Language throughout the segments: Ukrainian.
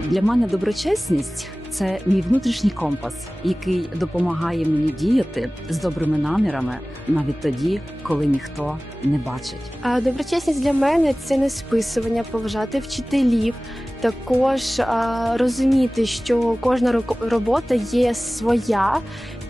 Для мене доброчесність це мій внутрішній компас, який допомагає мені діяти з добрими намірами навіть тоді, коли ніхто не бачить. А доброчесність для мене це не списування, поважати вчителів, також а, розуміти, що кожна ро- робота є своя,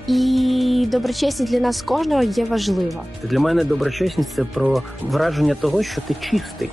і доброчесність для нас кожного є важлива. Для мене доброчесність це про враження того, що ти чистий,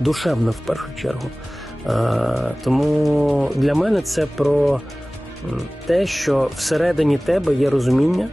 душевно в першу чергу. Е, тому для мене це про те, що всередині тебе є розуміння,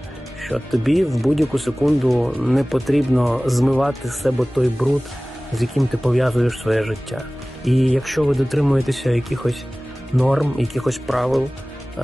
що тобі в будь-яку секунду не потрібно змивати з себе той бруд, з яким ти пов'язуєш своє життя. І якщо ви дотримуєтеся якихось норм, якихось правил, е,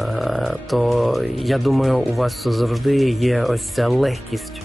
то я думаю, у вас завжди є ось ця легкість.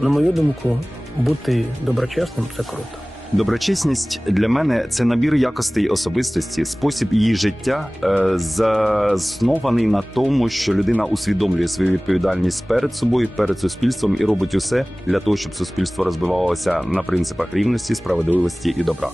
На мою думку, бути доброчесним це круто. Доброчесність для мене це набір якостей особистості, спосіб її життя, е, заснований на тому, що людина усвідомлює свою відповідальність перед собою, перед суспільством і робить усе для того, щоб суспільство розвивалося на принципах рівності, справедливості і добра.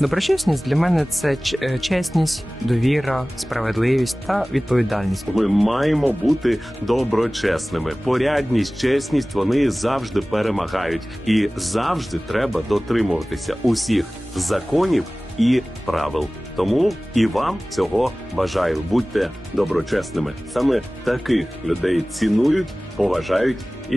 Доброчесність для мене це е, чесність, довіра, справедливість та відповідальність. Ми маємо бути доброчесними. Порядність, чесність вони завжди перемагають, і завжди треба дотримуватися усіх законів і правил. Тому і вам цього бажаю. Будьте доброчесними. Саме таких людей цінують, поважають і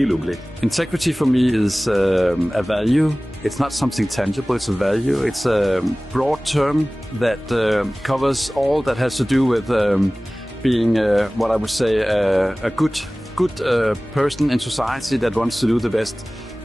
люблять. Integrity for me is um, a value. It's not something tangible, it's a value. It's a broad term that um covers all that has to do with um, being uh, what I would say uh, a good, good uh, person in society that wants to do the best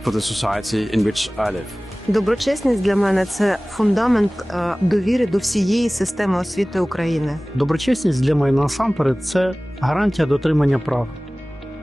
for the society in which I live. Доброчесність для мене це фундамент е, довіри до всієї системи освіти України. Доброчесність для мене насамперед це гарантія дотримання прав.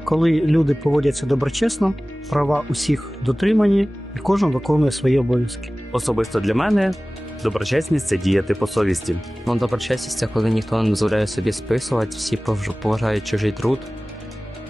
Коли люди поводяться доброчесно, права усіх дотримані, і кожен виконує свої обов'язки. Особисто для мене доброчесність це діяти по совісті. Ну, доброчесність це коли ніхто не дозволяє собі списувати, всі пов- поважають чужий труд,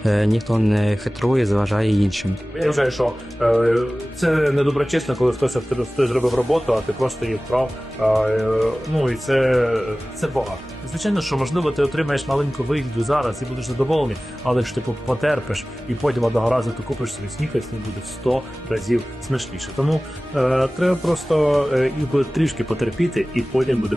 ніхто не хитрує, заважає іншим. Я вважаю, що е, це недоброчесно, коли хтось хтось зробив роботу, а ти просто її вправ. Е, ну і це, це багато. Звичайно, що можливо ти отримаєш маленьку вигіду зараз і будеш задоволений, але ж ти потерпиш і потім одного разу ти купиш собі снікерс, і буде в 100 разів смачніше. Тому е, треба просто е, і трішки потерпіти, і потім буде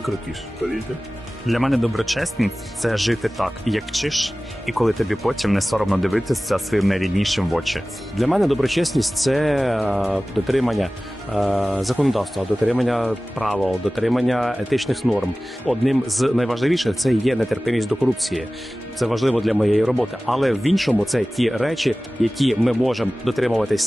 крутіше. Повірте. Для мене доброчесність це жити так, як чиш, і коли тобі потім не соромно дивитися своїм найріднішим в очі. Для мене доброчесність це е, дотримання е, законодавства, дотримання правил, дотримання етичних норм. Одним з найважливіших це є нетерпимість до корупції. Це важливо для моєї роботи. Але в іншому це ті речі, які ми можемо дотримуватись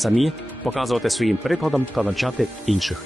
самі, показувати своїм прикладом та навчати інших.